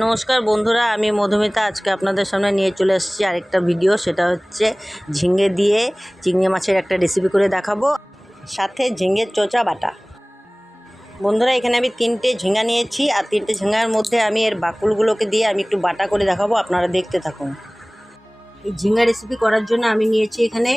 নমস্কার বন্ধুরা, আমি মধুমিতা। আজকে আপনাদের সামনে নিয়ে চলে এসেছি আরেকটা ভিডিও, সেটা হচ্ছে ঝিঙে দিয়ে চিংড়ি মাছের একটা রেসিপি করে দেখাবো। সাথে ঝিঙের চোচা বাটা। বন্ধুরা, এখানে আমি তিনটে ঝিঙ্গা নিয়েছি, আর তিনটে ঝিঙ্গার মধ্যে আমি এর বাকুলগুলোকে দিয়ে আমি একটু বাটা করে দেখাবো, আপনারা দেখতে থাকুন। এই ঝিঙ্গা রেসিপি করার জন্য আমি নিয়েছি এখানে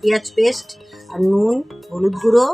পেঁয়াজ পেস্ট আর নুন, হলুদ গুঁড়ো,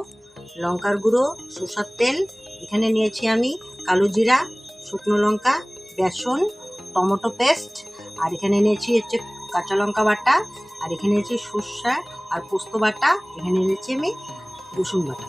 লঙ্কার গুঁড়ো, সরষার তেল। এখানে নিয়েছি আমি কালো জিরা, শুকনো লঙ্কা বেসন, টমেটো পেস্ট, আর এখানে এনেছি হচ্ছে কাঁচা লঙ্কা বাটা, আর এখানে এনেছি সর্ষা আর পোস্ত বাটা, এখানে এনেছি আমি রসুন বাটা।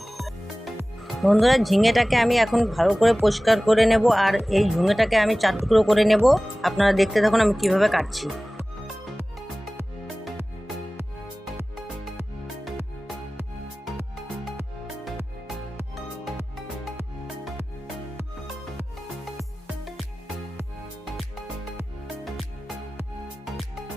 বন্ধুরা, ঝিঙেটাকে আমি এখন ভালো করে পরিষ্কার করে নেব, আর এই ঝিঙেটাকে আমি চার টুকরো করে নেব। আপনারা দেখতে থাকুন আমি কীভাবে কাটছি।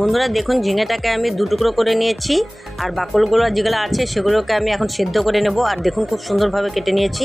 বন্ধুরা, দেখুন, ঝিঙেটাকে আমি দু টুকরো করে নিয়েছি, আর বাকলগুলো যেগুলো আছে সেগুলোকে আমি এখন সেদ্ধ করে নেব, আর দেখুন, খুব সুন্দরভাবে কেটে নিয়েছি।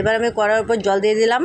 এবার আমি কড়ার উপর জল দিয়ে দিলাম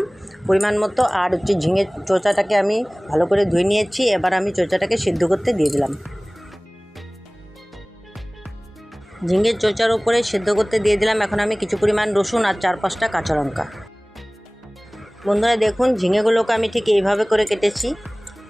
পরিমাণ মতো, আর হচ্ছে ঝিঙে চোচাটাকে আমি ভালো করে ধুয়ে নিয়েছি, এবার আমি চোচাটাকে সেদ্ধ করতে দিয়ে দিলাম। ঝিঙের চোচার উপরে সেদ্ধ করতে দিয়ে দিলাম এখন আমি কিছু পরিমাণ রসুন আর চার পাঁচটা কাঁচা লঙ্কা। বন্ধুরা দেখুন, ঝিঙেগুলোকে আমি ঠিক এইভাবে করে কেটেছি।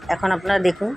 এখন আপনারা দেখুন।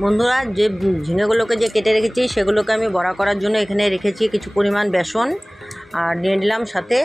বন্ধুরা, যে ঝিঙেগুলোকে যে কেটে রেখেছি, সেগুলোকে আমি বড়া করার জন্য এখানে রেখেছি কিছু পরিমাণ বেসন আর নিয়ে নিলাম সাথে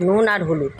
নুন আর হলুদ।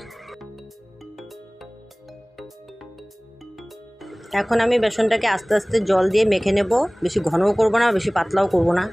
এখন আমি বেসনটাকে আস্তে আস্তে জল দিয়ে মেখে নেব। বেশি ঘনও করব না, বেশি পাতলাও করব না।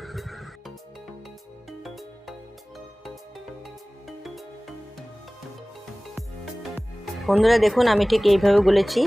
বন্ধুরা দেখুন, আমি ঠিক এইভাবে গুলেছি।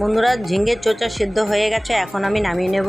বন্ধুরা, ঝিঙ্গের চোচা সিদ্ধ হয়ে গেছে, এখন আমি নামিয়ে নেব।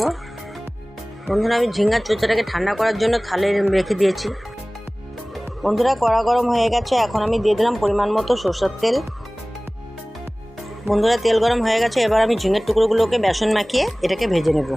বন্ধুরা, আমি ঝিঙ্গার চোচাটাকে ঠান্ডা করার জন্য থালে রেখে দিয়েছি। বন্ধুরা, কড়া গরম হয়ে গেছে, এখন আমি দিয়ে দিলাম পরিমাণ মতো সরষের তেল। বন্ধুরা, তেল গরম হয়ে গেছে, এবার আমি ঝিঙের টুকরোগুলোকে বেসন মাখিয়ে এটাকে ভেজে নেব।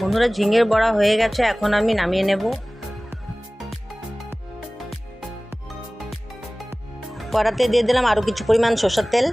বন্ধুরা, ঝিঙের বড়া হয়ে গেছে, এখন আমি নামিয়ে নেব। কড়াতে দিয়ে দিলাম আরও কিছু পরিমাণ সরষের তেল।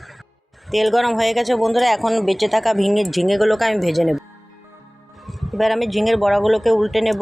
তেল গরম হয়ে গেছে বন্ধুরা, এখন বেঁচে থাকা ভিঙে ঝিঙেগুলোকে আমি ভেজে নেব। এবার আমি ঝিঙের বড়াগুলোকে উল্টে নেব।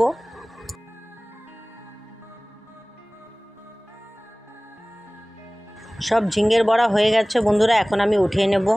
সব ঝিঙের বড়া হয়ে গেছে বন্ধুরা, এখন আমি উঠিয়ে নেব।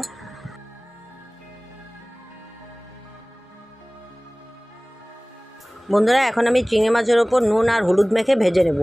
বন্ধুরা, এখন আমি চিংড়ি মাছের ওপর নুন আর হলুদ মেখে ভেজে নেব।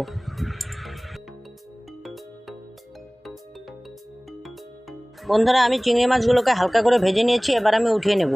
বন্ধুরা, আমি চিংড়ি মাছগুলোকে হালকা করে ভেজে নিয়েছি, এবার আমি উঠিয়ে নেব।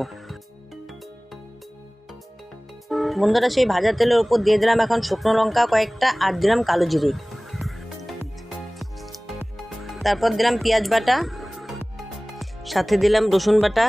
বন্ধুরা, সেই ভাজা তেলের উপর দিয়ে দিলাম এখন শুকনো লঙ্কা, কয়েকটা আর দিলাম কালো জিরে। তারপর দিলাম পেঁয়াজ বাটা, সাথে দিলাম রসুন বাটা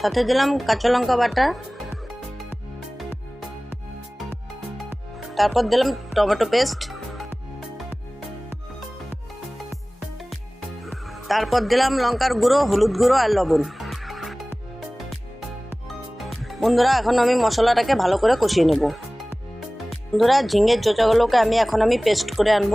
সাথে দিলাম কাঁচা লঙ্কা বাটা। তারপর দিলাম টমেটো পেস্ট। তারপর দিলাম লঙ্কার গুঁড়ো, হলুদ গুঁড়ো আর লবণ। বন্ধুরা, এখন আমি মশলাটাকে ভালো করে কষিয়ে নেব। বন্ধুরা, ঝিঙের চোচাগুলোকে আমি এখন আমি পেস্ট করে আনব।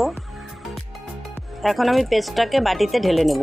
এখন আমি পেস্টটাকে বাটিতে ঢেলে নেব।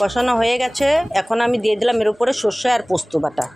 কষানো হয়ে গেছে। এখন আমি দিয়ে দিলাম এর উপরে সর্ষে আর পোস্ত বাটা।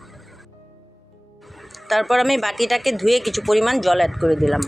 তারপর আমি বাটিটাকে ধুয়ে কিছু পরিমাণ জল অ্যাড করে দিলাম।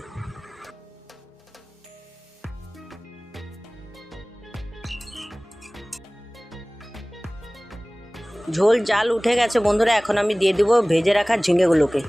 ঝোল, জাল উঠে গেছে বন্ধুরা, এখন আমি দিয়ে দেবো ভেজে রাখা ঝিঙেগুলোকে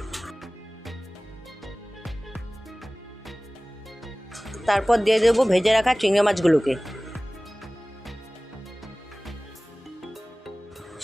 তারপর দিয়ে দেবো ভেজে রাখা চিংড়ি মাছগুলোকে।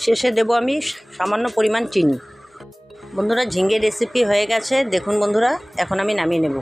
শেষে দেবো আমি সামান্য পরিমাণ চিনি। বন্ধুরা, ঝিঙে রেসিপি হয়ে গেছে। দেখুন বন্ধুরা, এখন আমি নামিয়ে নেব।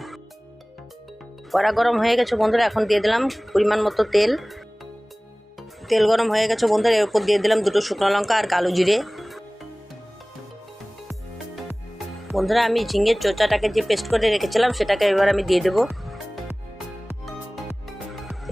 কড়া গরম হয়ে গেছে বন্ধুরা, এখন দিয়ে দিলাম পরিমাণ মতো তেল। তেল গরম হয়ে গেছে বন্ধুরা, এর উপর দিয়ে দিলাম দুটো শুকনো লঙ্কা আর কালো জিরে। বন্ধুরা, আমি ঝিঙের চোচাটাকে যে পেস্ট করে রেখেছিলাম, সেটাকে এবার আমি দিয়ে দেবো।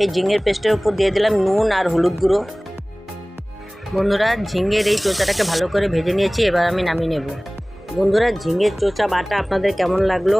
এই ঝিঙের পেস্টের উপর দিয়ে দিলাম নুন আর হলুদ গুঁড়ো। বন্ধুরা ঝিঙ্গের এই চোচাটাকে ভালো করে ভেজে নিয়েছি, এবার আমি নামিয়ে নেব। বন্ধুরা ঝিঙ্গের চোচা বাটা আপনাদের কেমন লাগল?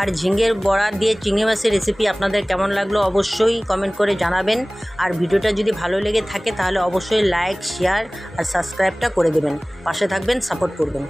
আর ঝিঙ্গের বড়া দিয়ে চিংড়ি মাছের রেসিপি আপনাদের কেমন লাগল অবশ্যই কমেন্ট করে জানাবেন। আর ভিডিওটা যদি ভালো লেগে থাকে, তাহলে অবশ্যই লাইক শেয়ার আর সাবস্ক্রাইবটা করে দেবেন। পাশে থাকবেন সাপোর্ট করবেন।